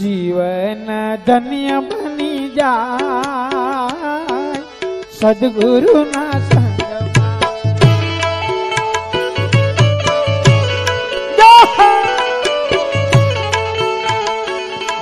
જીવન ધન્ય બની જાય. સદગુરુના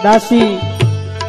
દાસી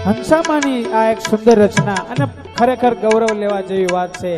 હંસામાની આ એક સુંદર રચના અને ખરેખર ગૌરવ લેવા જેવી વાત છે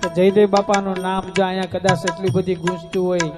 કે જયદેવ બાપાનું નામ જો અહીંયા કદાચ એટલી બધી ગૂંજતું હોય.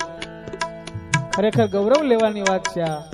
ખરેખર ગૌરવ લેવાની વાત છે આ.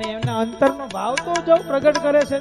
અને એમના અંતરનો ભાવ તો જો પ્રગટ કરે છે.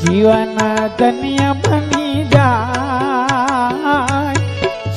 જીવન ધન્ય બની જાય.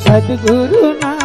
સદગુરુના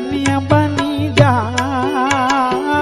ધન્ય બની જાય.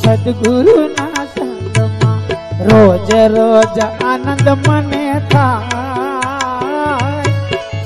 સદગુરુના સંગમાં રોજ રોજ આનંદ મને થાય.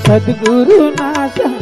સદગુરુના સંગમાં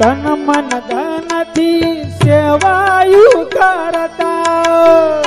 તન મન ધનથી સેવાયું કરતા.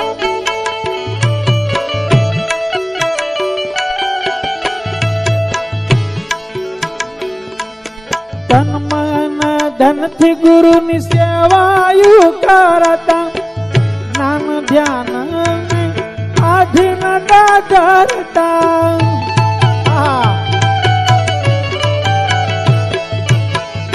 તન મન ધનથી ગુરુની સેવાયું કરતા. નામ ધ્યાન આધીન ધરતા.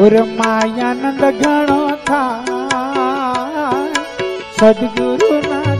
ઓર માયાનંદ ઘણો થાય. સદગુરુ ના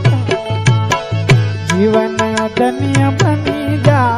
જીવન ધન્ય બની જા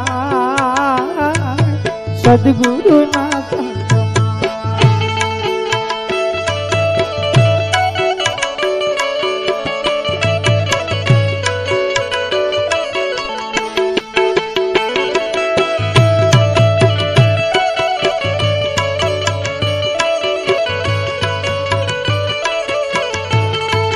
સદગુરુ ના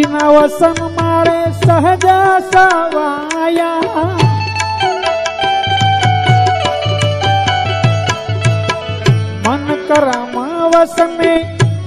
ગુરુજીના વસન મારે સહજ સવાયા. મન કરમ વસને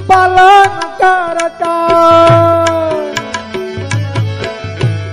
પાલન કરતા.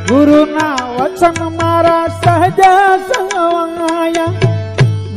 ગુરુના વચન મારા સહજ સવાયા.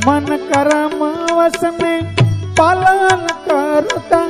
મન કરમ વસને પાલન કરતા.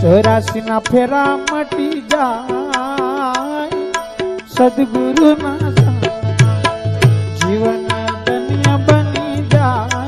ચોરાસી ના ફેરા મટી જાય સદગુરુ ના જીવન ધન્ય બની જાય.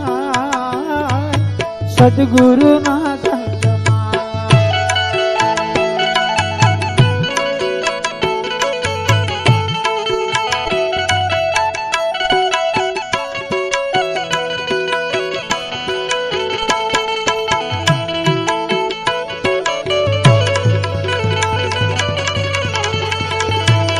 સદગુરુ ના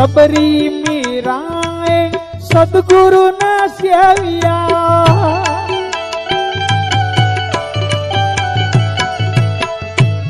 સબરી મીરાએ સદગુરુ ના સેવ્યા.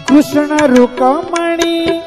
કૃષ્ણ રૂકમણી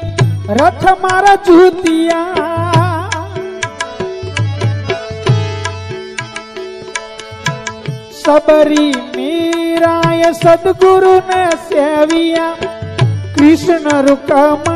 રથ મારા જુતિયા. સબરી મીરાએ સદગુરુ ને સેવિયા. કૃષ્ણ રૂકમણી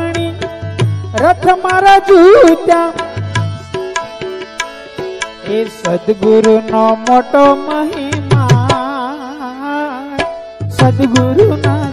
રથ મારા જૂત્યા. એ સદગુરુનો મોટો મહિમા. સદગુરુ ના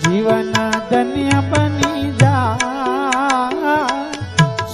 જીવન ધન્ય બની જા.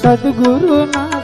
સદગુરુના સંગ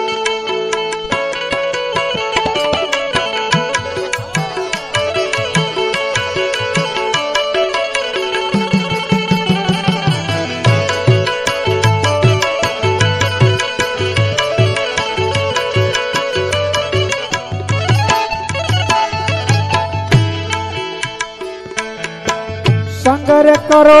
સંગર કરો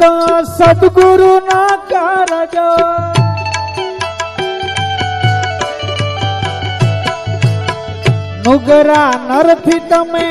તો સદગુરુ ના કરજો. નુગરા નરથી તમે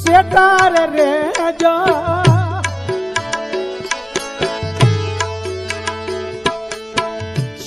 શેતાર રેજો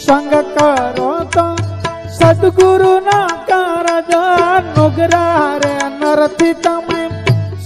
સંગ કરો તો સદગુરુ ના કરજો. નુગરા રે નરથી તમે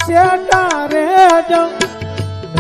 શેતાર રેજો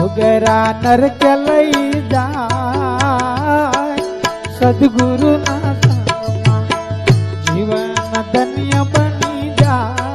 નુગરા નરક લઈ જાય. સદગુરુ ના જીવન ધન્ય બની જાય.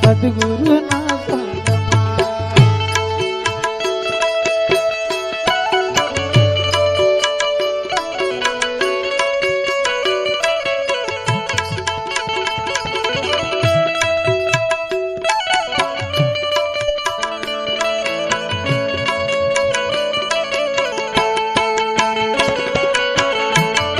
સદગુરુ ના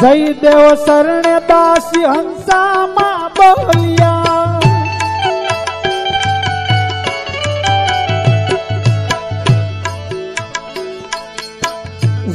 જયદેવ શરણે દાસી હંસામાં બોલ્યા.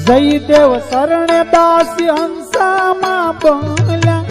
જયદેવ શરણે દાસી હંસામાં બોલ્યા.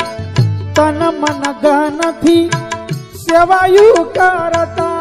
તન મન ધનથી સેવાયું કરતા.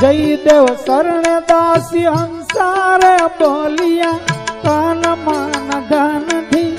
જયદેવ શરણ દાસી હંસારે બોલિયા તન મન ધનથી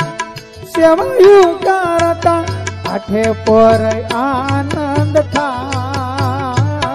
સેવાયું કરતા, આઠે પર આનંદ થા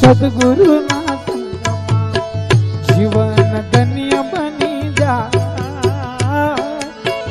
સદગુરુ ના જીવન ધન્ય બની જા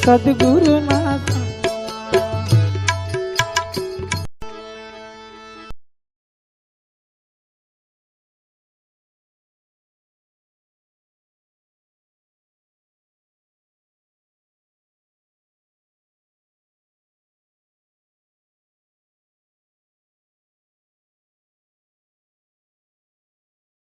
સદગુરુ ના